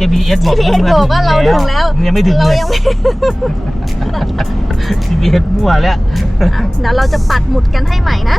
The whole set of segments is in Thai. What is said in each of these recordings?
GPS บอก GPS บอกว่าเราถึงแล้วยังไม่ถึงเราเลย ยังไม่ GPS มั่วแล้ว อะเดี๋ยวเราจะปัดหมุดกันให้ใหม่นะ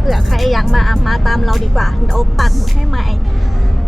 เผื่อใครอยากมาอะมาตามเราดีกว่าเดี๋ยวปัดหมุดให้ใหม่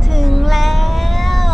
ถึงแล้ว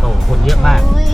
โอ้คนเยอะมาก โอ้ย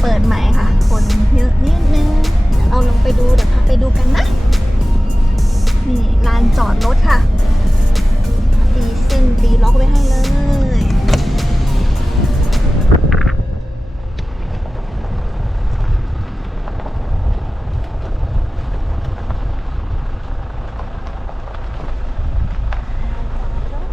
เปิดใหม่ค่ะ คนเยอะนิดนึงเดี๋ยวเราลงไปดูเดี๋ยวพาไปดูกันนะ นี่ลานจอดรถค่ะ ตีเส้นตีล็อกไว้ให้เลย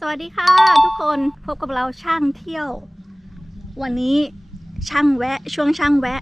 สวัสดีค่ะทุกคนพบกับเราช่างเที่ยว วันนี้ช่างแวะช่วงช่างแวะ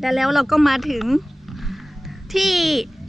และแล้วเราก็มาถึง ที่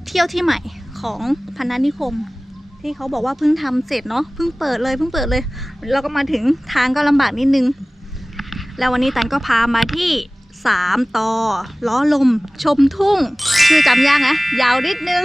เที่ยวที่ใหม่ของพันัสนิคม ที่เขาบอกว่าเพิ่งทำเสร็จเนาะเพิ่งเปิดเลยเพิ่งเปิดเลย เราก็มาถึงทางก็ลำบากนิดนึง แล้ววันนี้ตันก็พามาที่สามต่อล้อลมชมทุ่ง ชื่อจำยากนะยาวนิดนึง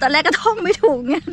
ตอนแรกก็ท่องไม่ถูกเงี้ย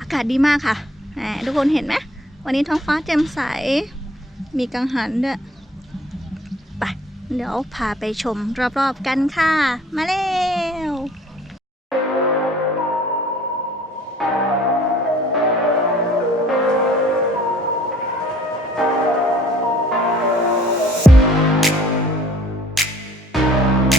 อากาศดีมากค่ะทุกคนเห็นไหมวันนี้ท้องฟ้าแจ่มใสมีกังหันด้วย เดี๋ยวพาไปชมรอบๆกันค่ะ มาเลย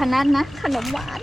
พนัทนะ ขนมหวาน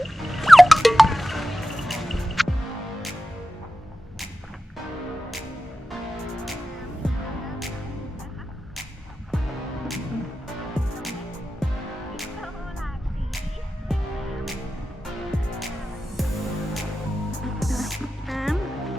น้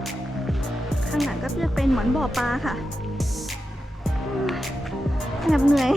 ำข้างหลังก็จะเป็นเหมือนบ่อปลาค่ะแอบเหนื่อย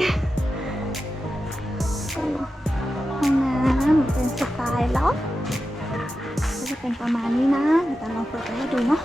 เป็นสไตล์ล็อกก็จะเป็นประมาณนี้นะเดี๋ยวตาลองเปิดไปให้ดูเนาะ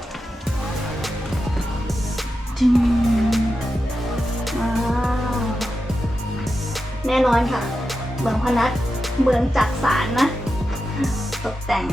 จึงว้าวแน่นอนค่ะเมืองพนัสเมืองจักสารนะ ตกแต่ง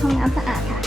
ห้องน้ำสะอาดค่ะ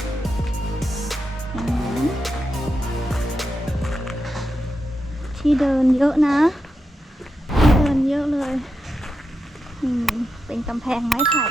ที่เดินเยอะนะ ที่เดินเยอะเลย อืม เป็นกำแพงไม้ไผ่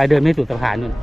ไปเดินไม่สุดสะพานนู่น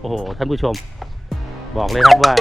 โอ้โห ท่านผู้ชม บอกเลยครับว่า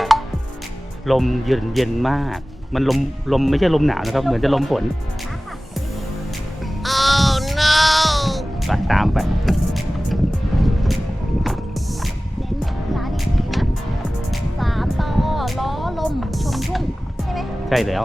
ลมเย็นเย็นมาก มันลมลมไม่ใช่ลมหนาวนะครับ เหมือนจะลมฝนไปตามไปเน้นร้านดีๆนะสามต่อล้อลมชมทุ่งใช่ไหมใช่แล้ว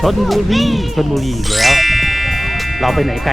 ชนบุรีชนบุรีอีกแล้ว เราไปไหนไกล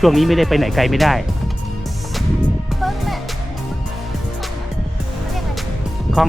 ช่วงนี้ไม่ได้ไปไหนไกลไม่ได้ เบิ้งแม่เขาเรียกอะไรคล่อง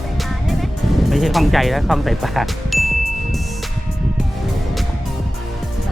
ใส่ตาได้ไหมไม่ใช่คล่องใจแล้วคล่องใส่ปาก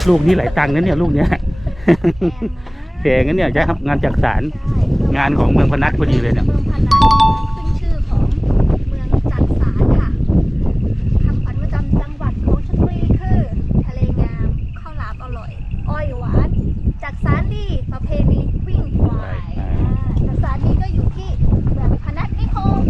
ลูกนี้หลายตังค์นะเนี่ยลูกเนี้ย แพงงั้นเนี่ยใช่ครับงานจักสารงานของเมืองพนัสพอดีเลยเนี่ย เมืองพนัสขึ้นชื่อของเมืองจักสารค่ะคำขวัญประจำจังหวัดของชลบุรีคือทะเลงามข้าวหลามอร่อย อ้อยหวานจัก สารดีประเพณีวิ่งควายใช่อ่าจักสารดีก็อยู่ที่เมืองพนัสนิคม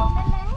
ลงได้แล้ว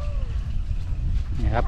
นี่ครับ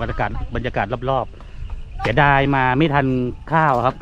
บรรยากาศบรรยากาศรอบๆเสียดายมาไม่ทันข้าวครับ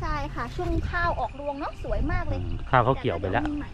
ใช่ค่ะ ช่วงข้าวออกรวงเนาะสวยมากเลย ข้าวเขาเกี่ยวไปแล้วต่ก็จะมีใหม่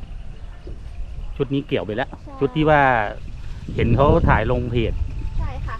ชุดนี้เกี่ยวไปแล้วใช่ชุดที่ว่าเห็นเขาถ่ายลงเพจใช่ค่ะ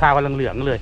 ข้าวกำลังเหลืองเลย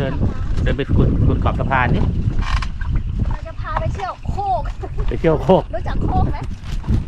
เขาเดินทำร้านเดินไปขุดขุดขอบสะพานนี่เราจะพาไปเที่ยวโคก ไปเที่ยวโคกรู้จักโคกไหม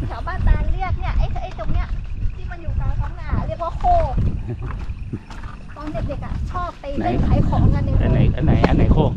แถวบ้านตาลเรียกเนี่ยไอ้ไอ้ตรงเนี้ยที่มันอยู่กลางท้องนาเรียกว่าโคกตอนเด็กๆอะชอบไปเล่นขายของกันในอันไหนอันไหนอันไหนโคก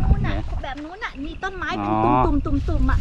นู้นน่ะแบบนู้นน่ะมีต้นไม้เป็นอ๋อตุ่มๆตุ่มๆอะ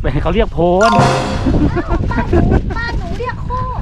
ไปเขาเรียกโพนบ้านหนูบ้านหนูเรียกโคก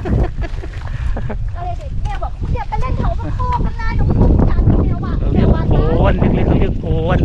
อะไรเด็กเนี่ยบอกเนี่ยไปเล่นแถวโคกกันนะตรงทุ่งจันทร์เนี่ยว่ะ เขาเรียกโพนเล็กๆเขาเรียกโพน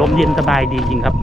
ลม เย็นสบายดีจริงครับ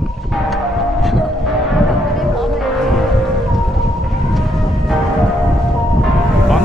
พร้อม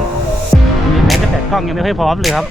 มีแม้จะแตดกล้องยังไม่ค่อยพร้อมเลยครับ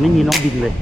ไม่มีนกบินเลย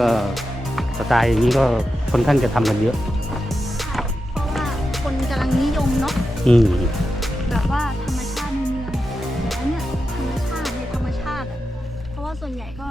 ก็สไตล์อย่างนี้ก็ค่อนข้างจะทำกันเยอะ เพราะว่าคนกำลังนิยมเนาะอืมแบบว่าธรรมชาติในเมืองแต่อันเนี้ยธรรมชาติในธรรมชาติอะเพราะว่าส่วนใหญ่ก็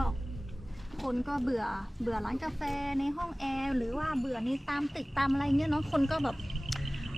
คนก็เบื่อเบื่อร้านกาแฟในห้องแอร์หรือว่าเบื่อในตามตึกตามอะไรเงี้ยเนาะคนก็แบบ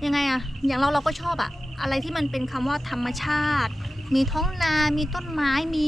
ยังไงอะอย่างเราเราก็ชอบอะอะไรที่มันเป็นคำว่าธรรมชาติ มีท้องนา มีต้นไม้มี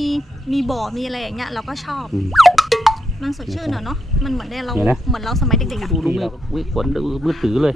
มีบ่อมีอะไรอย่างเงี้ยเราก็ชอบ อืม มันสดชื่นอะเนาะมันเหมือนได้เราเดี๋ยวนะ เหมือนเราสมัยเด็กๆอะดูดูมือวิฝนดูมืดถือเลย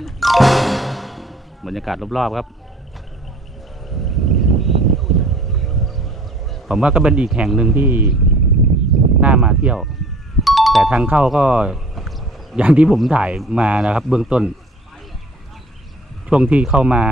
บรรยากาศรอบๆครับ ผมว่าก็เป็นอีกแห่งหนึ่งที่น่ามาเที่ยว แต่ทางเข้าก็ อย่างที่ผมถ่ายมานะครับ เบื้องต้น ช่วงที่เข้ามา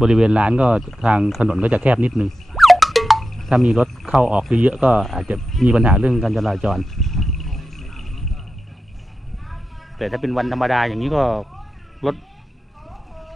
บริเวณร้านก็ทางถนนก็จะแคบนิดนึง ถ้ามีรถเข้าออกเยอะๆก็อาจจะมีปัญหาเรื่องการจราจร แต่ถ้าเป็นวันธรรมดาอย่างนี้ก็รถ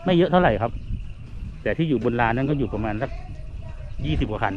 ไม่เยอะเท่าไหร่ครับ แต่ที่อยู่บนลานนั้นก็อยู่ประมาณสักยี่สิบกว่าคัน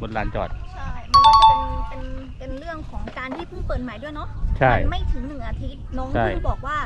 บนลานจอด ใช่ มันก็จะเป็นเป็นเป็นเรื่องของการที่เพิ่งเปิดใหม่ด้วยเนาะใช่ มันไม่ถึงหนึ่งอาทิตย์น้องใช่ เพิ่งบอกว่า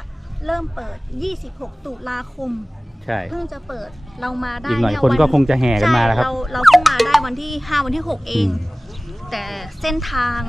เริ่มเปิด 26 ตุลาคม ใช่ เพิ่งจะเปิดเรามาได้อีกหน่อยเยคนก็วัคงจะแห่กันมาแล้วครับ ใช่เราเราเพิ่งมาได้วันที่5วันที่6เอง อืม แต่เส้นทาง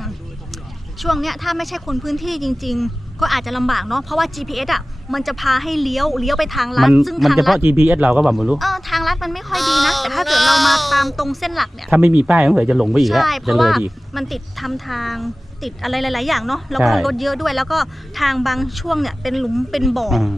ช่วงเนี้ยถ้าไม่ใช่คนพื้นที่จริง ๆ ก็อาจจะลำบากเนาะเพราะว่า GPS อะมันจะพาให้เลี้ยวเลี้ยวไปทางลัมัดนซึ่งมันทางเฉลัพาะ ด GPS เราก็แบบไม่รู้ เออทางลัดมันไม่ค่อยดีนะ แต่ถ้าเกิดเรามาตามตรงเส้นหลักเนี่ย ถ้าไม่มีป้ายสงสัยจะหลงไปอีกแล้ว ใช่เพจะราะเลยว่าอีก มันติดทำทางติดอะไรหลาย ๆ อย่างเนาะแล้วก็ใช่ รถเยอะด้วย แล้วก็ทางบางช่วงเนี่ยเป็นหลุมเป็นบ่อออืม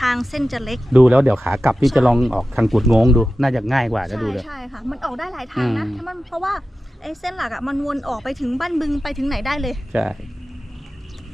ทางเส้นจะเล็ก ดูแล้วเดี๋ยวขากลับที่ใช่จะลองออกทางกุดงงดู น่าจะง่ายกว่าจะใช่ดูเลย ใช่ค่ะ มันออกได้หลายทางนะ อืม ถ้ามันเพราะว่าไอ้เส้นหลักอะมันวนออกไปถึงบ้านบึงไปถึงไหนได้เลย ใช่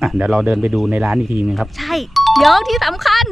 อะเดี๋ยวเราเดินไปดูในร้านอีกทีนึงครับ ใช่ เดี๋ยวที่สำคัญ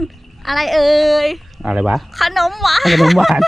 อะไรเอ่ย อะไรวะขนมหวาน ขนมหวาน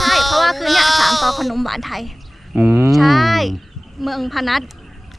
ใช่ เพราะว่าคือเนี่ยสามต่อขนมหวานไทย อืมใช่ เมืองพนัส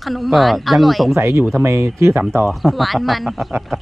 ขนมหก็วานอยังร่อยสงสัยอยู่ทำไมชื่อสามต่อ หวานมัน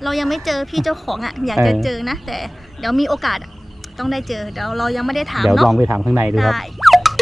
เรายังไม่เจอพี่เจ้าของอะอยากจะเออ เจอนะ แต่เดี๋ยวมีโอกาสอะต้องได้เจอเดี๋ยวเรายังไม่ได้ถามเดี๋ยวลองเนาะไปถามข้างในดูครับได้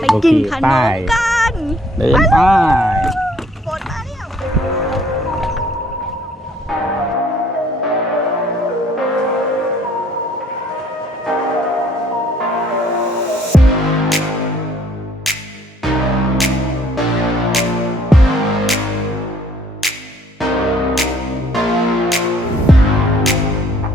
ไปกินโอเคขนไปมกันเดินไปกดมาเนี่ยไป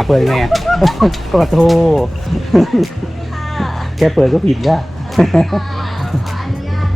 อะเปิดยังไงอะก็โทรค่ะแค่เปิดก็ผิดละขออนุญาต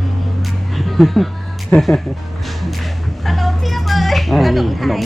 ขนมเพียบเลยอ่าขนนี่มขไทนมย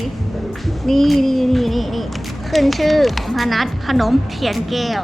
นี่นี่นี่นี่นี่ขึ้นชื่อของพนัทขนมเทียนแก้ว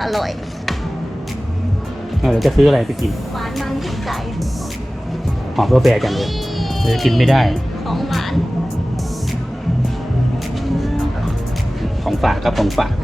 อร่อยเออเดี๋ยวจะซื้ออะไรไปกินหวานมันที่ใจหอมกาแฟกันเลยเดี๋ยวกินไม่ได้ของหวาน ของฝากครับของฝาก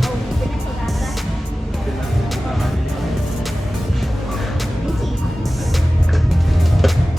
เอาเป็นโซดาก็ได้นี่จี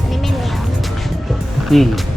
อันนี้ไม่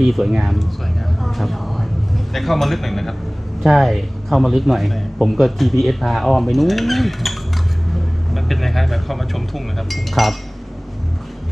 สถานที่สวยงาม สวยงามครับ แต่เข้ามาลึกหน่อยนะครับ ใช่เข้ามาลึกหน่อยใช่ผมก็ GPS พาอ้อมไปนู้นมันเป็นคล้ายๆแบบเข้ามาชมทุ่งนะครับครับ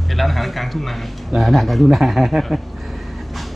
เป็นร้านอาหารกลางทุ่งนาร้านอาหารกันทุนา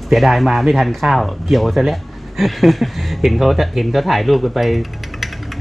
เสียดายมาไม่ทันข้าว เกี่ยวซะแล้วเห็นเขาเห็นเขาถ่ายรูปกันไป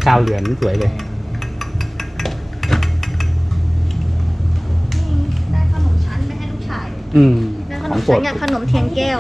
ข้าวเหลืองสวยเลยนี่ได้ขนมชั้นไปให้ลูกชายอืมได้ ขขนองมโปรชั้ดนกับขนมเทียนแก้ว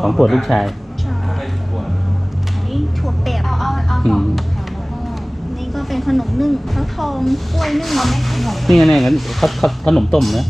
ของโปรดลูกชายอันนี้ถั่วแปบเอาเอาเอาอืมนี่ก็เป็นขนมนึ่งฟักทองกล้วยนึ่งเอาไหมขนมนี่ไงนี่งั้นเขาเขาขนมต้มนะ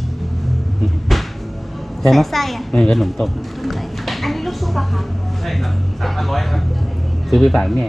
อืมใช่ไหมไส้อะนี่ขนมต้มอันนี้ลูกชุบอะคะใช่ครับสามพันร้อยครับซื้อไปฝากแม่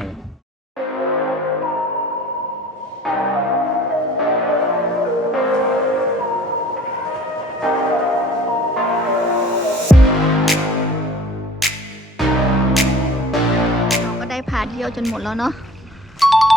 าเที่ยวจนหมดแล้วเนาะ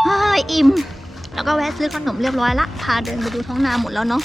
เฮ้ยอิ่ม แล้วก็แวะซื้อขนมเรียบร้อยละ พาเดินไปดูท้องนาหมดแล้วเนาะ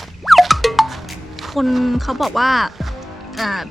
คนเขาบอกว่า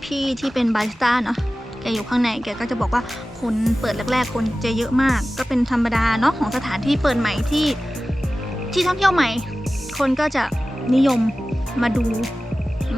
พี่ที่เป็นบาริสต้าเนาะแกกอยู่ข้างใน แกก็จะบอกว่าคนเปิดแรกๆ คนจะเยอะมาก ก็เป็นธรรมดาเนาะของสถานที่เปิดใหม่ที่ที่ท่องเที่ยวใหม่ คนก็จะนิยมมาดู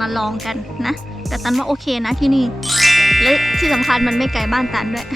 มาลองกันนะ แต่ตันว่าโอเคนะที่นี่ และที่สำคัญมันไม่ไกลบ้านตันด้วย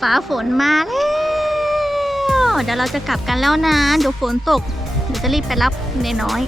ฟ้าฝนมาแล้ว เดี๋ยวเราจะกลับกันแล้วนะเดี๋ยวฝนตกเดี๋ยวจะรีบไปรับเนน้อย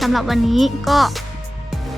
สำหรับวันนี้ก็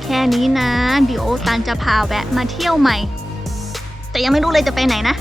แค่นี้นะ เดี๋ยวตันจะพาแวะมาเที่ยวใหม่ แต่ยังไม่รู้เลยจะไปไหนนะ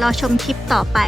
รอชมคลิปต่อไป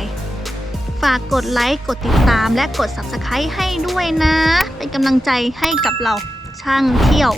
ฝากกดไลค์กดติดตามและกด Subscribe ให้ด้วยนะ เป็นกำลังใจให้กับเราช่างเที่ยว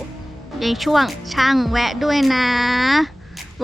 ในช่วงช่างแวะด้วยนะ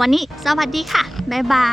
วันนี้สวัสดีค่ะ บ๊ายบา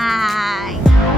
ย